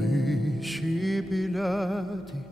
عيشي بلادي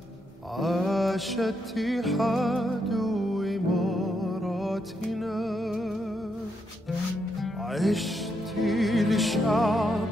عاش اتحاد إماراتنا عشت لشعب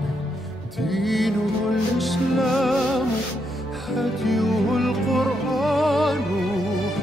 دينه الإسلام هديه القرآن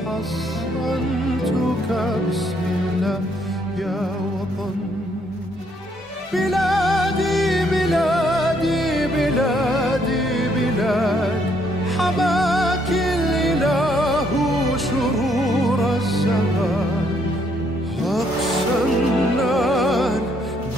حصنتك بسم حماك الإله شرور الزمان أقسمنا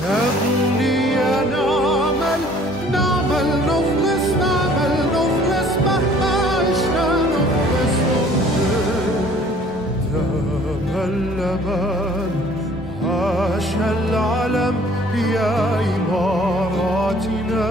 نبني نعمل نعمل نخلص نعمل نخلص مهما عشنا نخلص نخلص ذاب اللبن عاش العلم يا إماراتنا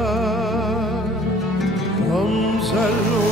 رمز الوطن